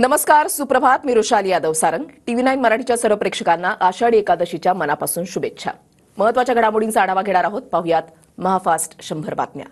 नमस्कार सुप्रभात. मी रुशाली यादव सारंग. टीव्ही नाईन मराठीच्या सर्व प्रेक्षकांना आषाढी एकादशीच्या मनापासून शुभेच्छा. महत्त्वाच्या घडामोडींचा आढावा घेणार आहोत. पाहुयात महाफास्ट शंभर बातम्या.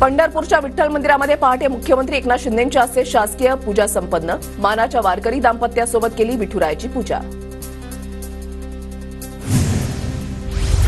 पंढरपूरच्या विठ्ठल मंदिरामध्ये पहाटे मुख्यमंत्री एकनाथ शिंदेच्या हस्ते शासकीय पूजा संपन्न. मानाच्या वारकरी दाम्पत्यासोबत केली विठुरायाची पूजा.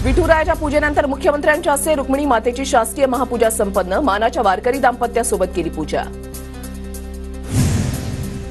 विठुरायाच्या पूजेनंतर मुख्यमंत्र्यांच्या हस्ते रुक्मिणी मातेची शासकीय महापूजा संपन्न. मानाच्या वारकरी दाम्पत्यासोबत केली पूजा.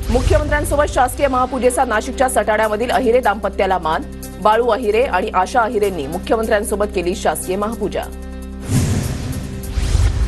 मुख्यमंत्र्यांसोबत शासकीय महापूजेचा नाशिकच्या सटाण्यामधील अहिरे दाम्पत्याला मान बाळू अहिरे आणि आशा अहिरेंनी मुख्यमंत्र्यांसोबत केली शासकीय महापूजा.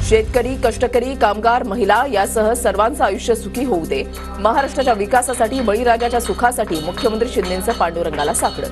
शेतकरी कष्टकरी कामगार महिला यासह सर्वांचं आयुष्य सुखी होऊ दे. महाराष्ट्राच्या विकासासाठी बळीराजाच्या सुखासाठी मुख्यमंत्री शिंदेंचं पांडुरंगाला साकडं.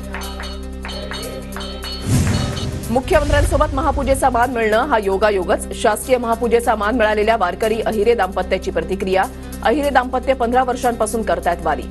मुख्यमंत्र्यांसोबत महापूजेचा मान मिळणं हा योगायोगच. शासकीय महापूजेचा मान मिळालेल्या वारकरी अहिरे दाम्पत्याची प्रतिक्रिया अहिरे दाम्पत्य पंधरा वर्षांपासून करतायत वारी.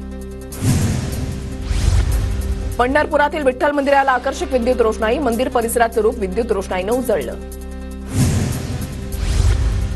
पंढरपुरातील विठ्ठल मंदिराला आकर्षक विद्युत रोषणाई मंदिर परिसराचं रूप विद्युत रोषणाईनं उजळलं.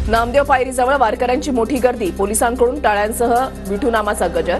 नामदेव पायरीजवळ वारकऱ्यांची मोठी गर्दी पोलिसांकडून टाळ्यांसह विठूनामाचा गजर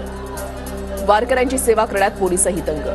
वारकऱ्यांची सेवा करण्यात पोलीसही दंग.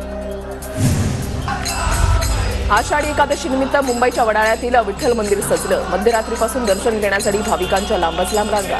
आषाढी एकादशी निमित्त मुंबईच्या वडाळ्यातील विठ्ठल मंदिर सजलं मध्यरात्रीपासून दर्शन घेण्यासाठी भाविकांच्या लांबच लांब रांगा.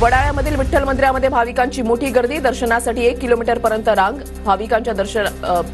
वडाळ्यामधील विठ्ठल मंदिरामध्ये भाविकांची मोठी गर्दी. दर्शनासाठी एक किलोमीटर पर्यंत रांग. भाविकांच्या दर्शन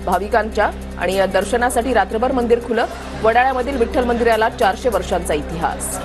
भाविकांच्या आणि दर्शनासाठी रात्रभर मंदिर खुलं. वडाळ्यामधील विठ्ठल मंदिराला चारशे वर्षांचा इतिहास.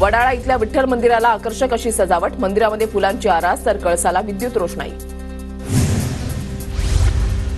वडाळा इथल्या विठ्ठल मंदिराला आकर्षक अशी सजावट. मंदिरामध्ये फुलांची आरास तर कळसाला विद्युत रोषणाई.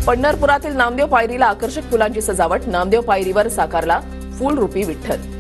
पंढरपुरातील नामदेव पायरीला आकर्षक फुलांची सजावट. नामदेव पायरीवर साकारला फुलरूपी विठ्ठल.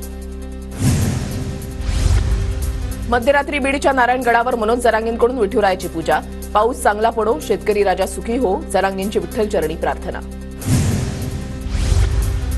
मध्यरात्री बीडच्या नारायणगडावर मनोज जरांगींकडून विठुरायाची पूजा. पाऊस चांगला पडो शेतकरी राजा सुखी हो जरांगींची विठ्ठल चरणी प्रार्थना.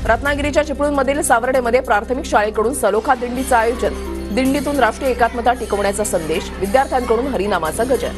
रत्नागिरीच्या चिपळूणमधील सावर्डेमध्ये प्राथमिक शाळेकडून सलोखा दिंडीचं आयोजन. दिंडीतून राष्ट्रीय एकात्मता टिकवण्याचा संदेश विद्यार्थ्यांकडून हरिनामाचा गजर.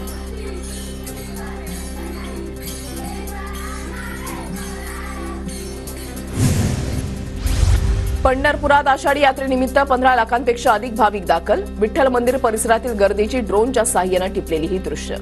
पंढरपुरात आषाढी यात्रेनिमित्त पंधरा लाखांपेक्षा अधिक भाविक दाखल. विठ्ठल मंदिर परिसरातील गर्दीची ड्रोनच्या सहाय्यानं टिपलेली ही दृश्य.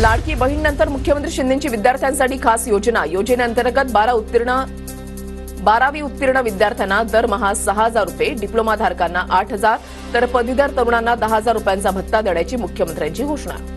लाडकी बहीणनंतर मुख्यमंत्री शिंदेची विद्यार्थ्यांसाठी खास योजना. योजनेअंतर्गत बारा उत्तीर्ण बारावी उत्तीर्ण विद्यार्थ्यांना दरमहा सहा हजार रुपये डिप्लोमाधारकांना आठ हजार तर पदवीधर तरुणांना दहा हजार रुपयांचा भत्ता देण्याची मुख्यमंत्र्यांची घोषणा.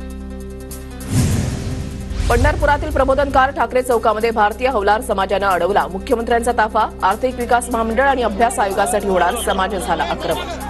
पंढरपुरातील प्रबोधनकार ठाकरे चौकामध्ये भारतीय हौलार समाजानं अडवला. मुख्यमंत्र्यांचा ताफा आर्थिक विकास महामंडळ आणि अभ्यास आयोगासाठी होणार समाज झाला आक्रमक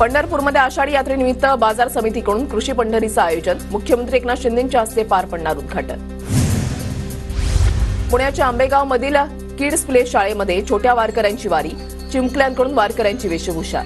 पंढरपूरमध्ये आषाढी यात्रेनिमित्त बाजार समितीकडून कृषी पंढरीचं आयोजन. मुख्यमंत्री एकनाथ शिंदेच्या हस्ते पार पडणार उद्घाटन. पुण्याच्या आंबेगावमधील किड्स प्ले शाळेमध्ये छोट्या वारकऱ्यांची वारी. चिमकल्यांकडून वारकऱ्यांची वेशभूषा.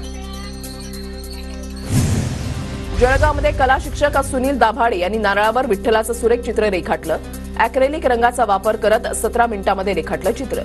जळगावमध्ये कला शिक्षक सुनील दाभाडे यांनी नारळावर विठ्ठलाचं सुरेख चित्र रेखाटलं. अॅक्रेलिक रंगाचा वापर करत सतरा मिनिटांमध्ये रेखाटलं चित्र.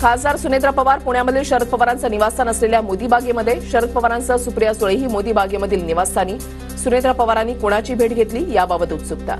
खासदार सुनेत्रा पवार पुण्यामधील शरद पवारांचं निवासस्थान असलेल्या मोदी बागेमध्ये. शरद पवारांसह सुप्रिया सुळेही मोदी बागेमधील निवासस्थानी. सुनेत्रा पवारांनी कोणाची भेट घेतली याबाबत उत्सुकता.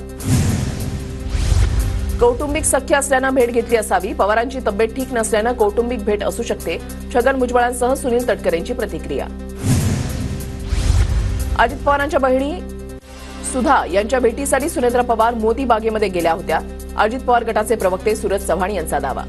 कौटुंबिक सख्य असल्यानं भेट घेतली असावी. पवारांची तब्येत ठीक नसल्यानं कौटुंबिक भेट असू शकते. छगन भुजबळांसह सुनील तटकरेंची प्रतिक्रिया. अजित पवारांच्या बहिणी सुधा यांच्या भेटीसाठी सुनेत्रा पवार मोती बागेमध्ये गेल्या होत्या. अजित पवार गटाचे प्रवक्ते सूरज चव्हाण यांचा दावा.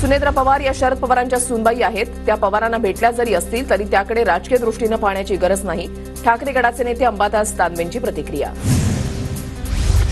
सुनेत्रा पवार या शरद पवारांच्या सुनबाई आहेत. त्या पवारांना भेटल्या जरी असतील तरी त्याकडे राजकीय दृष्टीनं पाहण्याची गरज नाही. ठाकरे गटाचे नेते अंबादास दानवेंची प्रतिक्रिया.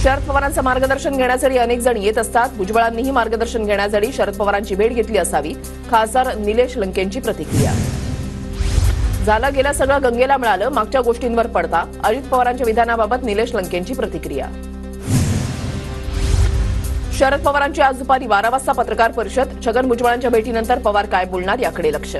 शरद पवारांचं मार्गदर्शन घेण्यासाठी अनेक जण येत असतात. भुजबळांनीही मार्गदर्शन घेण्यासाठी शरद पवारांची भेट घेतली असावी. खासदार निलेश लंकेंची प्रतिक्रिया. झालं गेलं सगळं गंगेला मिळालं मागच्या गोष्टींवर पडता. अजित पवारांच्या विधानाबाबत निलेश लंकेंची प्रतिक्रिया. शरद पवारांची आज दुपारी बारा वाजता पत्रकार परिषद. छगन भुजबळांच्या भेटीनंतर पवार काय बोलणार याकडे लक्ष.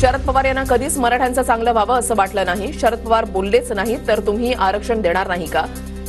शरद पवार यांना कधीच मराठ्यांचं चांगलं व्हावं असं वाटलं नाही. शरद पवार बोललेच नाही तर तुम्ही आरक्षण देणार नाही का?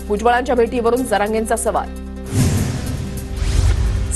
भुजबळांच्या भेटीवरून जरांगेंचा सवाल.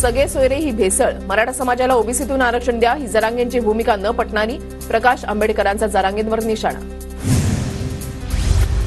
सगळे सोयरे ही भेसळ. मराठा समाजाला ओबीसीतून आरक्षण द्या ही जरांगेंची भूमिका न पटणारी प्रकाश आंबेडकरांचा जरांगेंवर निशाणा.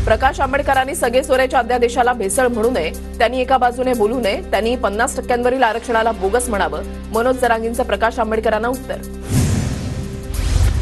प्रकाश आंबेडकरांनी सगळे सोऱ्याच्या अध्यादेशाला भेसळ म्हणू नये त्यांनी एका बाजूने बोलू नये त्यांनी पन्नास टक्क्यांवरील आरक्षणाला बोगस म्हणावं मनोज जरांगींचं प्रकाश आंबेडकरांना उत्तर.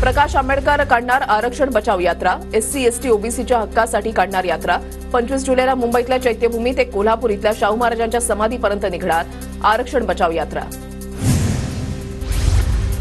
प्रकाश आंबेडकर काढणार आरक्षण बचाव यात्रा एससी एसटी ओबीसीच्या हक्कासाठी काढणार यात्रा. पंचवीस जुलैला मुंबईतल्या चैत्यभूमी ते कोल्हापूर इथल्या शाहू महाराजांच्या समाधीपर्यंत निघणार आरक्षण बचाव यात्रा.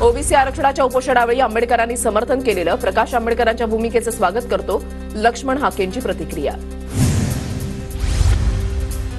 ओबीसी आरक्षणाच्या उपोषणावेळी आंबेडकरांनी समर्थन केलेलं प्रकाश आंबेडकरांच्या भूमिकेचं स्वागत करतो लक्ष्मण हाकेंची प्रतिक्रिया.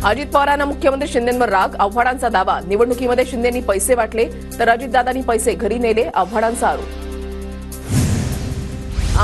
अजित पवारांना मुख्यमंत्री शिंदेंवर राग आव्हाडांचा दावा. निवडणुकीमध्ये शिंदेंनी पैसे वाटले तर अजितदादांनी पैसे घरी नेले आव्हाडांचा आरोप.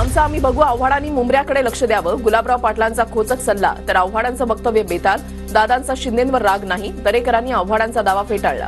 आमचं आम्ही बघू. आव्हाडांनी मुंबऱ्याकडे लक्ष द्यावं. गुलाबराव पाटलांचा खोचक सल्ला. तर आव्हाडांचं वक्तव्य बेताल. दादांचा शिंदेंवर राग नाही. दरेकरांनी आव्हाडांचा दावा फेटाळला.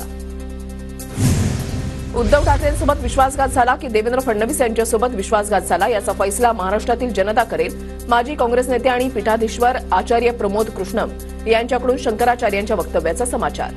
उद्धव ठाकरेंसोबत विश्वासघात झाला की देवेंद्र फडणवीस यांच्यासोबत विश्वासघात झाला? याचा फैसला महाराष्ट्रातील जनता करेल. माजी काँग्रेस नेते आणि पीठाधीश्वर आचार्य प्रमोद कृष्णम यांच्याकडून शंकराचार्यांच्या वक्तव्याचा समाचार.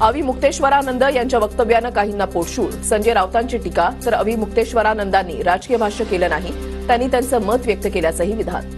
अवि मुक्तेश्वरानंद यांच्या वक्तव्यानं काहींना पोटशूळ संजय राऊतांची टीका तर अवि मुक्तेश्वरानंदांनी राजकीय भाष्य केलं नाही. त्यांनी त्यांचं मत व्यक्त केल्याचंही विधान.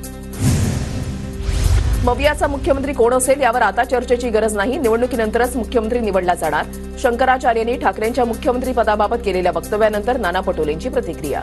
मवियाचा मुख्यमंत्री कोण असेल यावर आता चर्चेची गरज नाही. निवडणुकीनंतरच मुख्यमंत्री निवडला जाणार. शंकराचार्यांनी ठाकरेंच्या मुख्यमंत्री पदाबाबत केलेल्या वक्तव्यानंतर नाना पटोलेंची प्रतिक्रिया.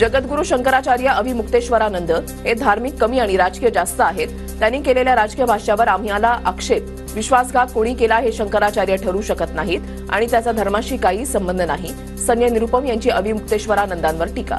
जगद्गुरू शंकराचार्य अवि मुक्तेश्वरानंद हे धार्मिक कमी आणि राजकीय जास्त आहेत. त्यांनी केलेल्या राजकीय भाष्यावर आम्हाला आक्षेप. विश्वासघात कोणी केला हे शंकराचार्य ठरू शकत नाहीत आणि त्याचा धर्माशी काही संबंध नाही. संजय निरुपम यांची अभिमुक्तेश्वरानंदांवर टीका.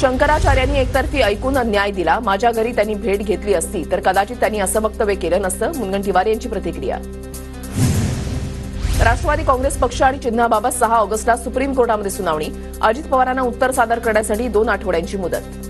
शंकराचार्यांनी एकतर्फी ऐकून न्याय दिला. माझ्या घरी त्यांनी भेट घेतली असती तर कदाचित त्यांनी असं वक्तव्य केलं नसतं मुनगंटीवार यांची प्रतिक्रिया. राष्ट्रवादी काँग्रेस पक्ष आणि चिन्हाबाबत सहा ऑगस्टला सुप्रीम कोर्टामध्ये सुनावणी. अजित पवारांना उत्तर सादर करण्यासाठी दोन आठवड्यांची मुदत.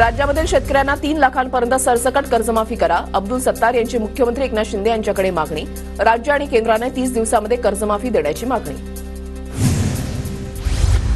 राज्यामधील शेतकऱ्यांना तीन लाखांपर्यंत सरसकट कर्जमाफी करा. अब्दुल सत्तार यांची मुख्यमंत्री एकनाथ शिंदे यांच्याकडे मागणी. राज्य आणि केंद्राने तीस दिवसामध्ये कर्जमाफी देण्याची मागणी.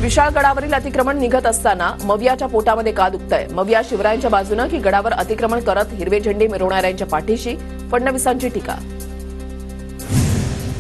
विशाळ गडावरील अतिक्रमण निघत असताना मवियाच्या पोटामध्ये का दुखतंय मविया शिवरायांच्या बाजूनं की गडावर अतिक्रमण करत हिरवे झेंडे मिरवणाऱ्यांच्या पाठीशी फडणवीसांची टीका.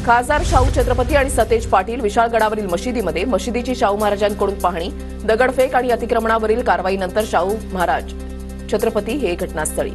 खासदार शाहू छत्रपती आणि सतेज पाटील विशाळगडावरील मशिदीमध्ये मशिदीची शाहू महाराजांकडून पाहणी दगडफेक आणि अतिक्रमणावरील कारवाईनंतर शाहू महाराज छत्रपती हे घटनास्थळी.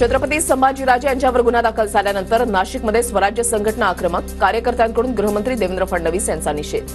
छत्रपती संभाजीराजे यांच्यावर गुन्हा दाखल झाल्यानंतर नाशिकमध्ये स्वराज्य संघटना आक्रमक कार्यकर्त्यांकडून गृहमंत्री देवेंद्र फडणवीस यांचा निषेध.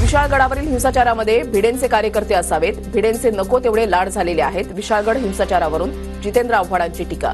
विशाळगडावरील हिंसाचारामध्ये भिडेंचे कार्यकर्ते असावेत भिडेंचे नको तेवढे लाड झालेले आहेत विशाळगड हिंसाचारावरून जितेंद्र आव्हाडांची टीका.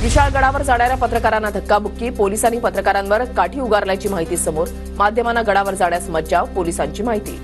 विशाळगडावर जाणाऱ्या पत्रकारांना धक्काबुक्की. पोलिसांनी पत्रकारांवर काठी उगारल्याची माहिती समोर माध्यमांना गडावर जाण्यास मज्जाव पोलिसांची माहिती.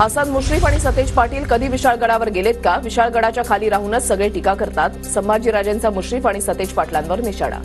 हसन मुश्रीफ आणि सतेज पाटील कधी विशाळगडावर गेलेत का? विशाळगडाच्या खाली राहूनच सगळे टीका करतात. संभाजीराजेंचा मुश्रीफ आणि सतेज पाटलांवर निशाणा.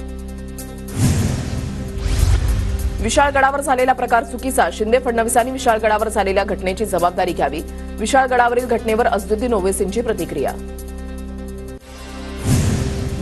विशाळगडावर झालेला प्रकार चुकीचा. शिंदे फडणवीसांनी विशाळगडावर झालेल्या घटनेची जबाबदारी घ्यावी. विशाळगडावरील घटनेवर असदुद्दीन ओवेसींची प्रतिक्रिया.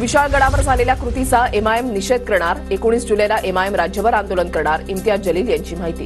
विशाळगडावर झालेल्या कृतीचा एमआयएम निषेध करणार. एकोणीस जुलैला एमआयएम राज्यभर आंदोलन करणार इम्तियाज जलील यांची माहिती.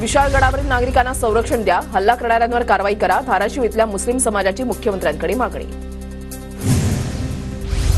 विशाळगडावरील नागरिकांना संरक्षण द्या हल्ला करणाऱ्यांवर कारवाई करा धाराशिव इथल्या मुस्लिम समाजाची मुख्यमंत्र्यांकडे मागणी.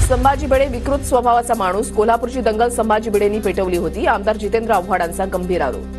संभाजी भिडे विकृत स्वभावाचा माणूस कोल्हापूरची दंगल संभाजी भिडेंनी पेटवली होती आमदार जितेंद्र आव्हाडांचा गंभीर आरोप.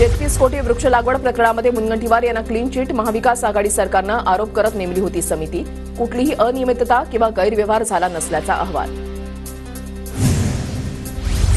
तेहतीस कोटी वृक्ष लागवड प्रकरणामध्ये मुनगंटीवार यांना क्लीन चिट महाविकास आघाडी सरकारनं आरोप करत नेमली होती समिती. कुठलीही अनियमितता किंवा गैरव्यवहार झाला नसल्याचा अहवाल.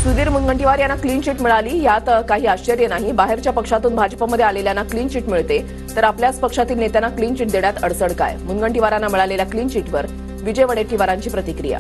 सुधीर मुनगंटीवार यांना क्लीन चिट मिळाली यात काही आश्चर्य नाही. बाहेरच्या पक्षातून भाजपमध्ये आलेल्यांना क्लीन चिट मिळते तर आपल्याच पक्षातील नेत्यांना क्लीन चिट देण्यात अडचण काय? मुनगंटीवारांना मिळालेल्या क्लीन चिटवर विजय वडेट्टीवारांची प्रतिक्रिया.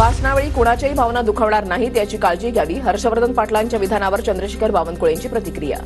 भाषणावेळी कुणाच्याही भावना दुखावणार नाहीत याची काळजी घ्यावी हर्षवर्धन पाटलांच्या विधानावर चंद्रशेखर बावनकुळेंची प्रतिक्रिया.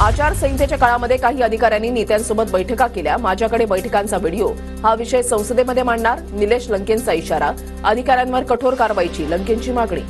आचारसंहितेच्या काळामध्ये काही अधिकाऱ्यांनी नेत्यांसोबत बैठका केल्या. माझ्याकडे बैठकांचा व्हिडिओ. हा विषय संसदेमध्ये मांडणार? निलेश लंकेंचा इशारा. अधिकाऱ्यांवर कठोर कारवाईची लंकेंची मागणी.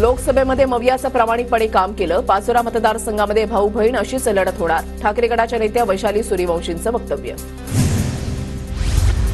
लोकसभेमध्ये मवियाचं प्रामाणिकपणे काम केलं. पाचोरा मतदारसंघामध्ये भाऊ बहीण अशीच लढत होणार. ठाकरे गटाच्या नेत्या वैशाली सूर्यवंशींचं वक्तव्य.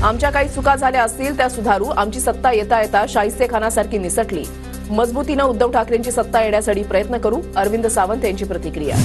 आमच्या काही चुका झाल्या असतील त्या सुधारू. आमची सत्ता येता येता शाहिस्ते खानासारखी निसटली. मजबूतीनं उद्धव ठाकरेंची सत्ता येण्यासाठी प्रयत्न करू अरविंद सावंत यांची प्रतिक्रिया.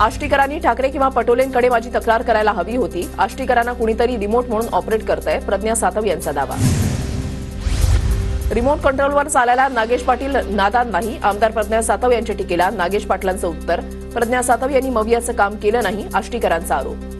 आष्टीकरांनी ठाकरे किंवा पटोलेंकडे माझी तक्रार करायला हवी होती. आष्टीकरांना कुणीतरी रिमोट म्हणून ऑपरेट करतंय प्रज्ञा सातव यांचा दावा. रिमोट कंट्रोलवर चालायला नागेश पाटील नादान नाही. आमदार प्रज्ञा सातव यांच्या टीकेला नागेश पाटलांचं उत्तर. प्रज्ञा सातव यांनी मवियाचं काम केलं नाही आष्टीकरांचा आरोप.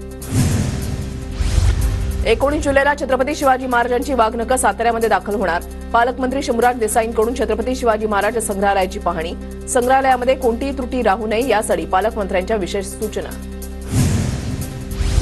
एकोणीस जुलैला छत्रपती शिवाजी महाराजांची वाघनकं साताऱ्यामध्ये दाखल होणार. पालकमंत्री शंभूराज देसाईंकडून छत्रपती शिवाजी महाराज संग्रहालयाची पाहणी. संग्रहालयामध्ये कोणतीही त्रुटी राहू नये यासाठी पालकमंत्र्यांच्या विशेष सूचना.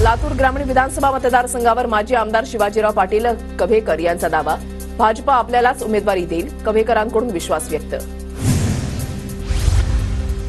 लातूर ग्रामीण विधानसभा मतदारसंघावर माजी आमदार शिवाजीराव पाटील कव्हेकर यांचा दावा. भाजपा आपल्यालाच उमेदवारी देईल कव्हेकरांकडून विश्वास व्यक्त.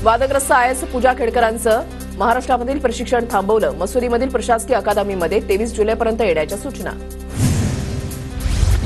वादग्रस्त आयएस पूजा खेडकरांचं महाराष्ट्रामधील प्रशिक्षण थांबवलं. मसुरीमधील प्रशासकीय अकादमीमध्ये तेवीस जुलैपर्यंत येण्याच्या सूचना.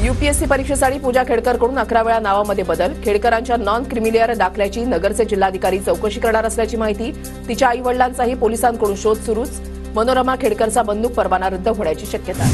युपीएससी परीक्षेसाठी पूजा खेडकरकडून अकरा वेळा नावामध्ये बदल. खेडकरांच्या नॉन क्रिमिलियर दाखल्याची नगरचे जिल्हाधिकारी चौकशी करणार असल्याची माहिती तिच्या आई वडिलांचाही पोलिसांकडून शोध सुरूच. मनोरमा खेडकरचा बंदूक परवाना रद्द होण्याची शक्यता.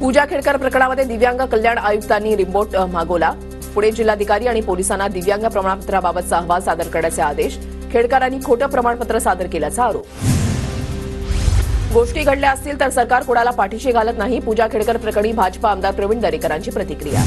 पूजा खेडकर प्रकरणामध्ये दिव्यांग कल्याण आयुक्तांनी रिपोर्ट मागवला. पुणे जिल्हाधिकारी आणि पोलिसांना दिव्यांग प्रमाणपत्राबाबतचा अहवाल सादर करण्याचे आदेश. खेडकरांनी खोटं प्रमाणपत्र सादर केल्याचा आरोप. गोष्टी घडल्या असतील तर सरकार कोणाला पाठीशी घालत नाही. पूजा खेडकर प्रकरणी भाजपा आमदार प्रवीण दरेकरांची प्रतिक्रिया.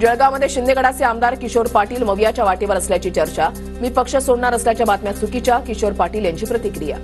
जळगावमध्ये शिंदेगडाचे आमदार किशोर पाटील मवियाच्या वाटेवर असल्याची चर्चा. मी पक्ष सोडणार असल्याच्या बातम्या चुकीच्या किशोर पाटील यांची प्रतिक्रिया.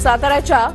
साताऱ्याच्या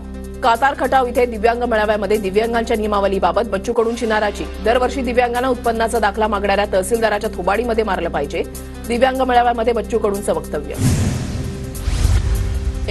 कातार खटाव इथे दिव्यांग मेळाव्यामध्ये दिव्यांगांच्या नियमावलीबाबत बच्चू कडूंची नाराजी दरवर्षी दिव्यांगांना उत्पन्नाचा दाखला मागणाऱ्या तहसीलदाराच्या थोबाडीमध्ये मारलं पाहिजे. दिव्यांग मेळाव्यामध्ये बच्चू कडूंचं वक्तव्य.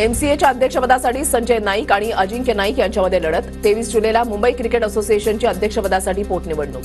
एमसीएच्या अध्यक्षपदासाठी संजय नाईक आणि अजिंक्य नाईक यांच्यामध्ये लढत. तेवीस जुलैला मुंबई क्रिकेट असोसिएशनची अध्यक्षपदासाठी पोटनिवडणूक.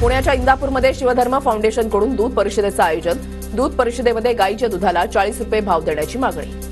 पुण्याच्या इंदापूरमध्ये शिवधर्म फाउंडेशनकडून दूध परिषदेचं आयोजन. दूध परिषदेमध्ये गायीच्या दुधाला चाळीस रुपये भाव देण्याची मागणी.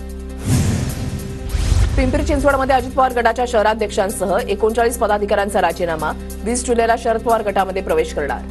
पिंपरी चिंचवडमध्ये अजित पवार गटाच्या शहराध्यक्षांसह एकोणचाळीस पदाधिकाऱ्यांचा राजीनामा. वीस जुलैला शरद पवार गटामध्ये प्रवेश करणार.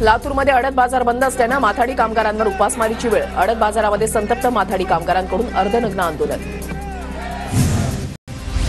लातूरमध्ये अडत बाजार बंद असल्यानं माथाडी कामगारांवर उपासमारीची वेळ. अडत बाजारामध्ये संतप्त माथाडी कामगारांकडून अर्धनग्न आंदोलन.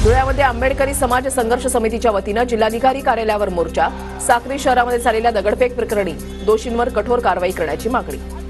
धुळ्यामध्ये आंबेडकरी समाज संघर्ष समितीच्या वतीनं जिल्हाधिकारी कार्यालयावर मोर्चा. साक्री शहरामध्ये झालेल्या दगडफेक प्रकरणी दोषींवर कठोर कारवाई करण्याची मागणी.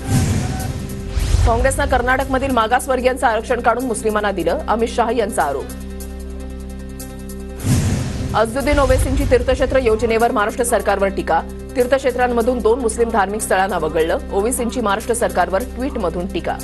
काँग्रेसनं कर्नाटकमधील मागासवर्गीयांचं आरक्षण काढून मुस्लिमांना दिलं अमित शाह यांचा आरोप. अझुद्दीन ओवेसींची तीर्थक्षेत्र योजनेवर महाराष्ट्र सरकारवर टीका. तीर्थक्षेत्रांमधून दोन मुस्लिम धार्मिक स्थळांना वगळलं ओवेसींची महाराष्ट्र सरकारवर ट्विटमधून टीका.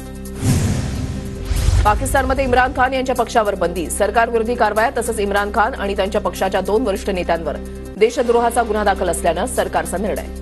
पाकिस्तानमध्ये इम्रान खान यांच्या पक्षावर बंदी सरकारविरोधी कारवाया तसंच इम्रान खान आणि त्यांच्या पक्षाच्या दोन वरिष्ठ नेत्यांवर. देशद्रोहाचा गुन्हा दाखल असल्यानं सरकारचा निर्णय.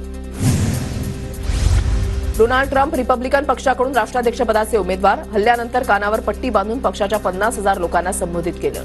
डोनाल्ड ट्रम्प रिपब्लिकन पक्षाकडून राष्ट्राध्यक्षपदाचे उमेदवार हल्ल्यानंतर कानावर पट्टी बांधून पक्षाच्या पन्नास हजार लोकांना संबोधित केलं.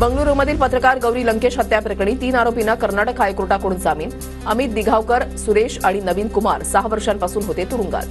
बंगळुरूमधील पत्रकार गौरी लंकेश हत्याप्रकरणी तीन आरोपींना कर्नाटक हायकोर्टाकडून जामीन. अमित दिघावकर सुरेश आणि नवीन कुमार सहा वर्षांपासून होते तुरुंगात.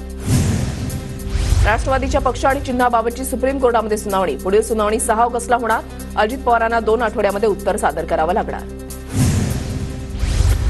राष्ट्रवादीच्या पक्ष आणि चिन्हाबाबतची सुप्रीम कोर्टामध्ये सुनावणी. पुढील सुनावणी सहा ऑगस्टला होणार. अजित पवारांना दोन आठवड्यामध्ये उत्तर सादर करावं लागणार.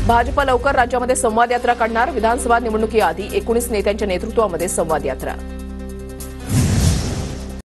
भाजपा लवकर राज्यामध्ये संवाद यात्रा काढणार. विधानसभा निवडणुकीआधी एकोणीस नेत्यांच्या नेतृत्वामध्ये संवाद यात्रा.